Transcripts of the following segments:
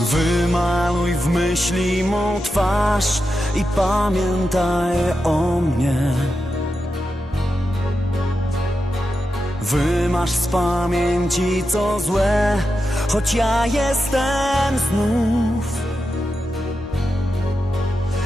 Wymaluj w myśli mą twarz i pamiętaj o mnie. Wymasz z pamięci co złe, choć ja jestem znów.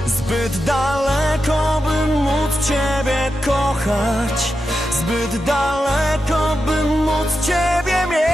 Zbyt daleko, by móc Ciebie kochać, zbyt daleko, by móc Ciebie mieć,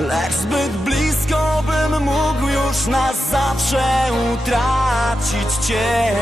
lecz zbyt blisko, bym mógł już na zawsze utracić Cię.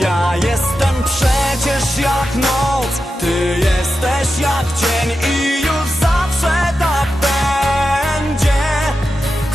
Ja jestem przecież jak noc, ty jesteś jak dzień i już zawsze tak będzie.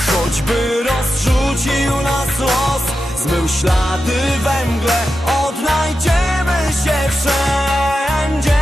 Choćby rozrzucił nas los, zmył ślady we mgle, odnajdziemy się wszędzie.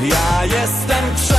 Ja jestem przecież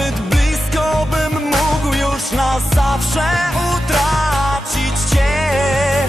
zbyt blisko, bym mógł już na zawsze utracić Cię.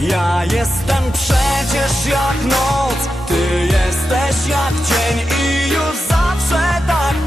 Ja jestem przecież jak noc, Ty jesteś jak dzień i już zawsze tak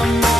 someone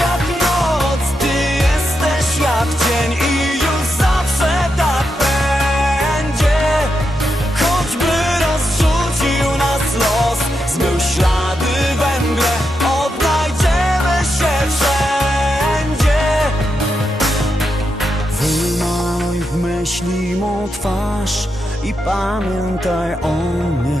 i pamiętaj o mnie.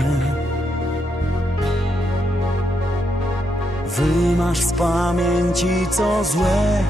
Wymasz z pamięci co złe,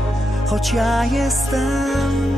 choć ja jestem